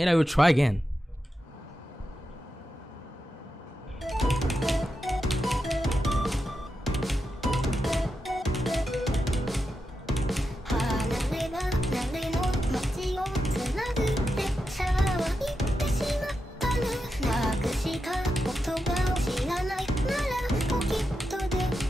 And I will try again.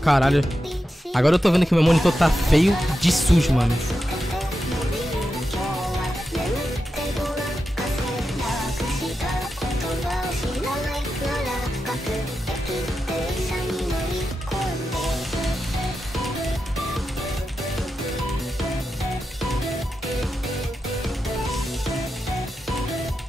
Caralho. Agora eu tô vendo que meu monitor tá feio de sujo, mano.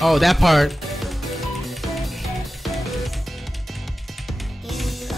Oh, that part.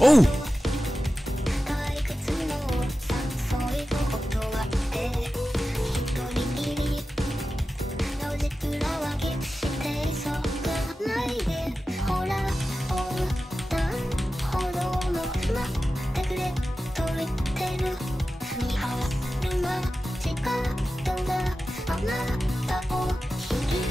Oh!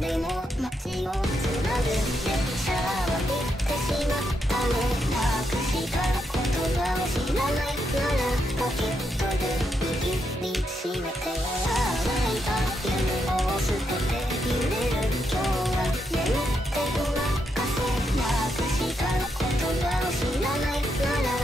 でも街をつなぐ列車は行ってしまったのなくした言葉を知らないならポケットで握りしめてああ泣いた夢を捨てて揺れる今日は眠ってごまかせなくした言葉を知らないなら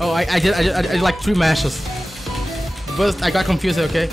Oh, I, I did, I did, I did like three mashes. But I got confused, okay?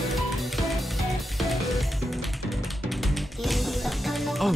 Oh.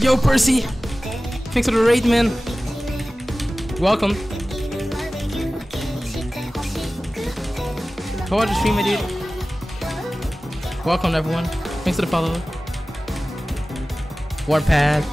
Yo, Percy! Thanks for the raid, man. Welcome. How are the stream, my dude? Welcome, everyone. Thanks for the follow. Warpad.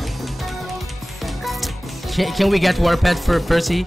Can, can we get Warpad for Percy?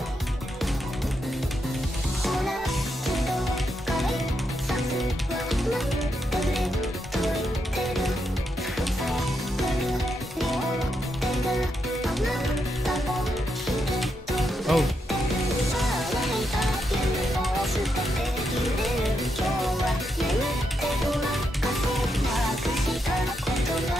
Oh.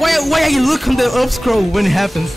Why, why are you look on the up scroll when it happens?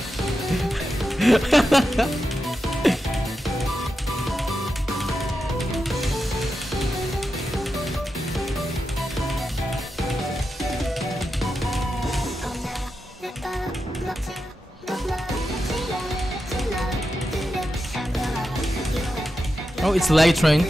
Oh, it's LAGTRAIN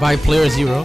by Player Zero.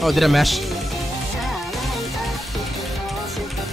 Oh, did I mash?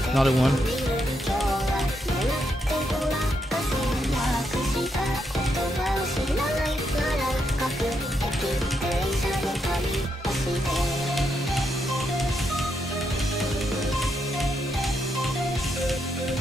Another one.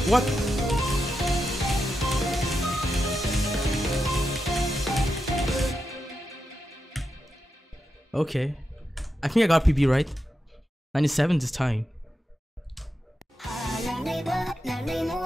What? Okay. I think I got PB right. 97 this time.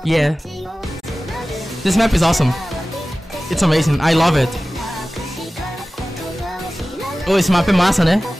Yeah. This map is awesome. It's amazing. I love it. Oh, esse mapa massa, né?